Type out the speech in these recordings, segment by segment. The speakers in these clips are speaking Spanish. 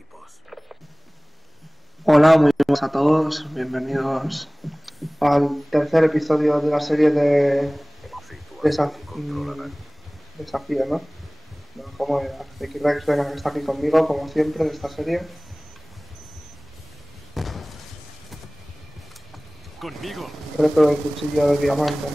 equipos. Hola, muy buenas a todos, bienvenidos al tercer episodio de la serie de Desaf mm, Desafío, ¿no? no como era, Rex Vega que está aquí conmigo, como siempre, de esta serie. Conmigo. Reto del cuchillo de diamante.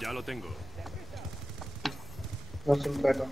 Ya lo tengo. No es un reto.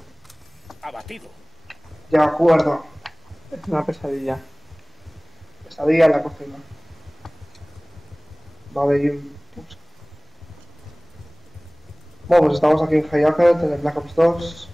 Abatido. De acuerdo. Es una pesadilla. Pesadilla en la cocina. Vale, y un... ups. Bueno, pues estamos aquí en Hayaka, en el Black Ops 2.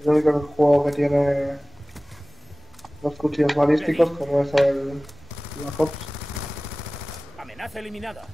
Es el único juego que tiene los cuchillos balísticos, como es el Black Ops. Amenaza eliminada.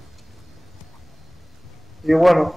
Y bueno,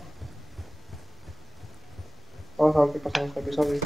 vamos a ver qué pasa en este episodio.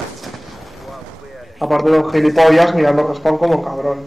Aparte de un gilipollas mirando respawn como cabrón.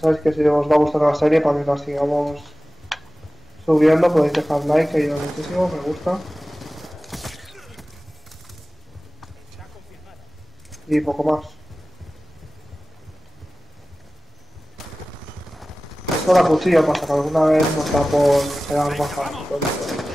Sabéis que si os va gustando la serie, para que la sigamos subiendo, podéis dejar like, que ayuda muchísimo, me gusta. Y poco más. Esto la cuchilla pasa que alguna vez nos da por quedar más fácil.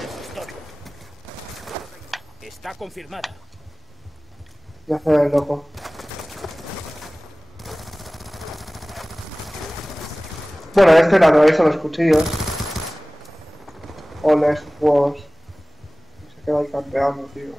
Está confirmada. Y hacer el loco. Bueno, este lado eso, los cuchillos. O les juegos. Se queda ahí campeando, tío.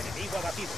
Enemigo abatido.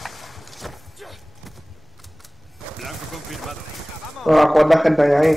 Blanco confirmado. Bueno, ¿cuánta gente hay ahí?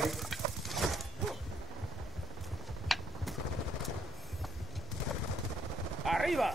Arriba.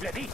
Le di.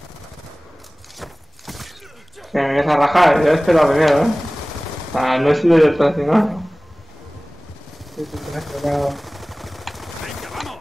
Que me vienes a rajar, yo espero primero, ¿eh? O sea, no he sido yo el traicionado. Sí, sí, tienes que ver. Venga, vamos.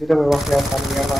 Yo te voy a vaciar esta mierda.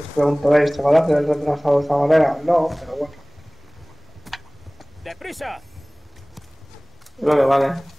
Os preguntaréis, ¿se va a hacer el retrasado de esta manera? No, pero bueno. Deprisa. Es lo que vale.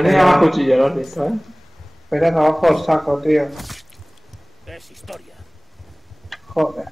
No tenía más cuchillo, lo has visto, ¿eh? Pero abajo el saco, tío. Es historia. Joder.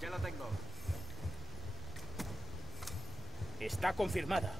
Ya lo tengo. Está confirmada.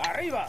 Arriba.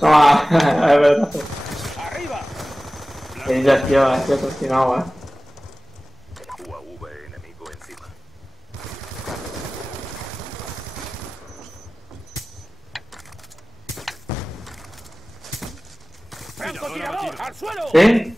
Toma, es verdad. Ya, tío, estoy traicionado, ¿eh? UAV enemigo encima. Francotirador, al suelo. ¿Sí?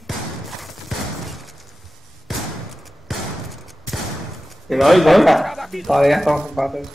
¿Y lo eh? Abatido. Vale, ya estamos empates.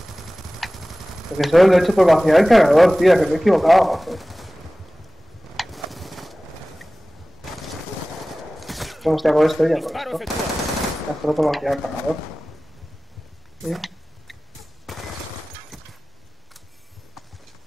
Porque soy el hecho por vaciar el cargador, tío, que me he equivocado, macho. Bueno, si hago esto, ya por Disparo esto. Ya solo por vaciar el cargador. ¿Sí?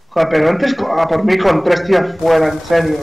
Joder, pero antes a por mí con tres tíos fuera, en serio.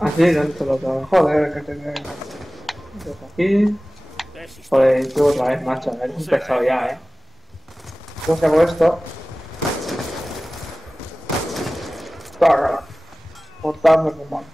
Así, dentro lo todo. Joder, que tener. Aquí. Joder, tú otra vez, macho. Eres un pesado ya, ¿eh? Yo si hago esto. Taca. Cortarme con mano.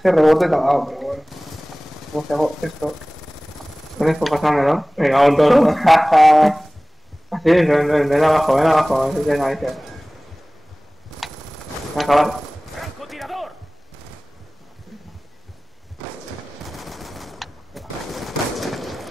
Ese rebote te ha dado, pero bueno. Como si hago esto. Tienes que pasármelo. Venga, un toro. Así, ven, ven, ven abajo, ven abajo. Ven, ven, ahí. Va a acabar. Francotirador.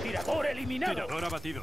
Tirador eliminado. Tirador abatido.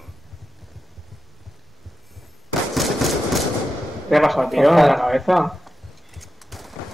¿Qué ha pasado, tío? ¿De la cabeza?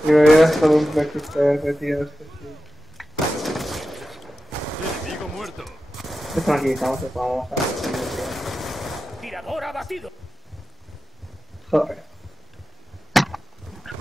Y me voy a hacer un XPR, tío. Este, sí. Enemigo muerto. Tranquilizamos, que vamos a ver. Tirador abatido. Joder.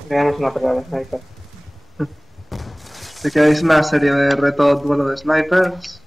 Veamos una pelea de sniper. Si queréis una serie de reto duelo de snipers,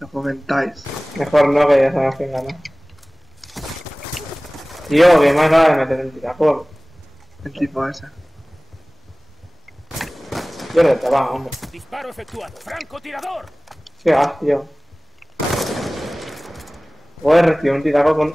lo comentáis. Mejor no, que ya sabemos quién gana. Tío, que más va de meter el tiracor. El tipo ese. Yo le estaba, hombre. Disparo efectuado. Francotirador. Qué gas, tío. Voy a recibir un tiraco con...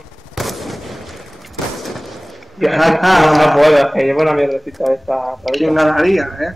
No, no, no puedo, que llevo una mierdecita de esta ¿Quién ganaría, eh?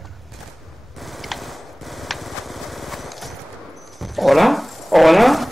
¿Hola? ¿Hola?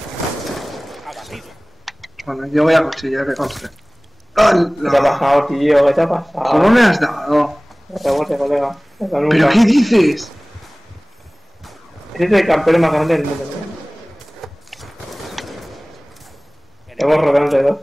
Bueno, yo voy a cuchillo, que conste. ¿Qué te ha pasado, tío? ¿Qué te ha pasado? ¿Cómo me has dado? Rebote, colega. ¿Pero qué dices? Ese es el campeón más grande del mundo. tío. Hemos rodeado entre dos.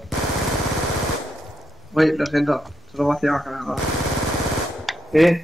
Uy, lo siento, solo vaciaba cargador. Sí.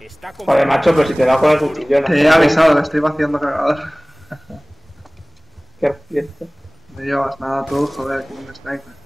Está con Joder, macho, pero si te da con el cuchillo, Te he avisado que estoy vaciando cargador. Qué fiesta. No llevas nada tú, joder, con un sniper.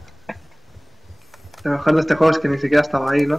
Lo mejor de este juego es que ni siquiera estaba ahí, ¿no?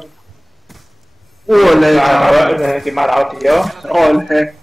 ¡Ole! Claro, que me ha dado, tío. ¡Ole!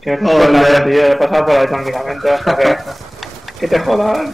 Que Ole. tío. He pasado por ahí tranquilamente hasta que... Que te jodan.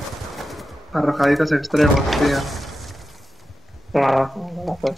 Arrojaditos extremos, tío ha dado, no me ha dado.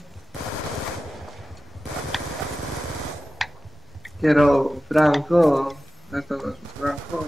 Quiero Franco. Esto no es un Franco.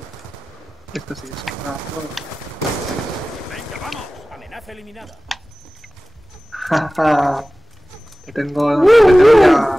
Esto sí es un Franco. Venga, vamos. amenaza eliminada. Jaja. Te tengo. Te tengo ya.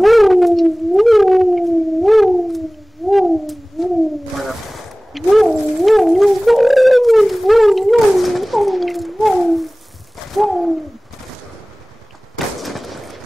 Bueno,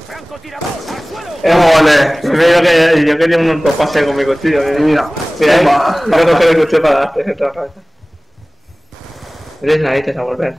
Francotirador. Al suelo. ¡Ole! Yo creo que yo quería un autopase con mi cuchillo. eh. Mira, Mira, voy a coger el cuchillo para darte otra cabeza. Eres narices a volver.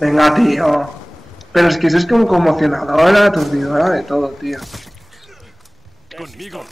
Venga, tío. Pero es que eso es como conmocionadora, aturdidora de todo, tío. Conmigo.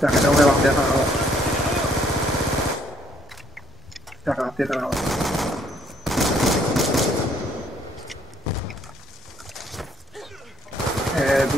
Ya que tengo que vaciar cargador. Ya que vaciar cargador.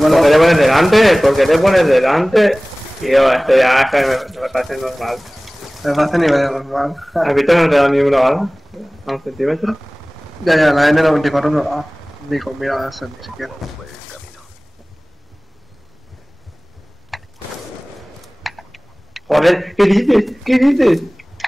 Eh, ¿Por qué te pones delante? ¿Por qué te pones delante? Tío, esto ya es que me, me parece normal. Me parece nivel normal. ¿Has visto que no te da ni una bala? A un centímetro. Ya, ya, la N94 no da. Ni con miradas ni siquiera. Joder, ¿qué dices? ¿Qué dices?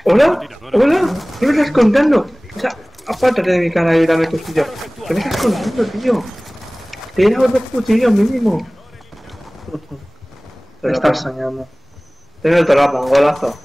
¿Hola? ¿Hola? ¿Qué me estás contando? O sea, apártate de mi cara y dame cuchillo. ¿Qué me estás contando, tío? Te he dado dos cuchillos mínimo. Me estás soñando. Tengo el torapa, un golazo.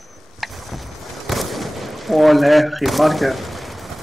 Ole, Hitmarker.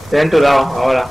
Estoy en tu lado, ahora.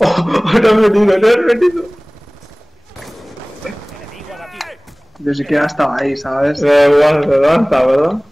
¡Oh! ¡No has metido, no has metido! Yo siquiera estaba ahí, ¿sabes? Da igual, se lanza, ¿verdad?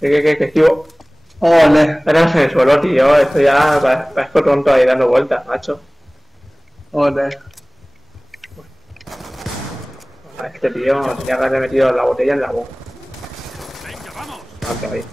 ¿Qué, qué, qué, qué, tío? Ole, Eres en el suelo, tío. Esto ya pa- parezco tonto ahí dando vueltas, macho. ole. A Este tío tenía que haber metido la botella en la boca. Venga, vamos. Ahí.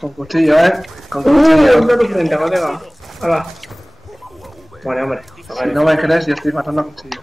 Con cuchillo, eh. Con ¡Uh! cuchillo. ¡No lo frente, colega! ¡Hala! Bueno, hombre. Si no me crees, yo estoy matando a cuchillo.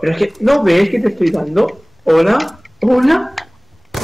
Pero es que, ¿no ves que te estoy dando? ¿Hola? ¿Hola?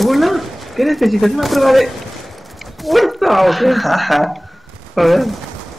¿Hola? ¿Qué necesitas? ¿Una prueba de fuerza o qué? A ver.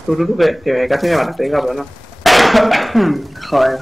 Tú, tú, tú, que, que me casi me mataste, cabrón. ¿no? Joder.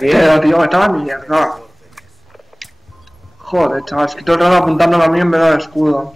Bien. Pero, tío, me estaba mierda. Joder, chaval, es que todo el rato apuntándome a mí en vez del escudo.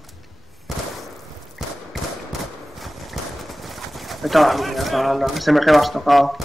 Me estaba mierda, la que se me quedas tocado.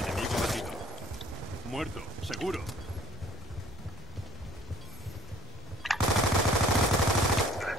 Enemigo batido. Muerto, seguro.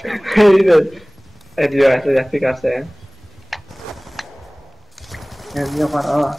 ¿Qué dices? Eh, tío, eso ya es picarse, eh. El mío para nada.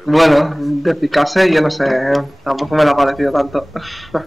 Bueno, de picarse yo no sé, tampoco me lo ha parecido tanto.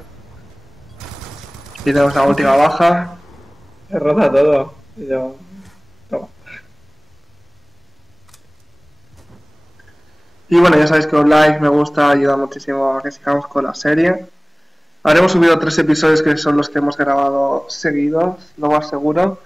y tenemos la última baja. Se rota todo. Y yo... Toma. Y bueno, ya sabéis que un like, me gusta, ayuda muchísimo a que sigamos con la serie. Habremos subido tres episodios que son los que hemos grabado seguidos, lo más seguro.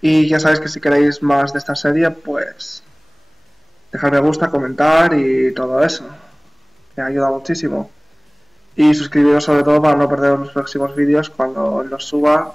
Y ya sabéis que si queréis más de esta serie, pues dejar me gusta, comentar y todo eso. Que ayuda muchísimo. Y suscribiros sobre todo para no perder los próximos vídeos cuando los suba.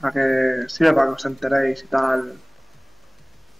Para que sirva para que os enteréis y tal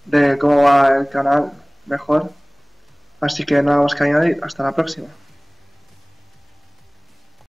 de cómo va el canal mejor. Así que nada más que añadir. Hasta la próxima.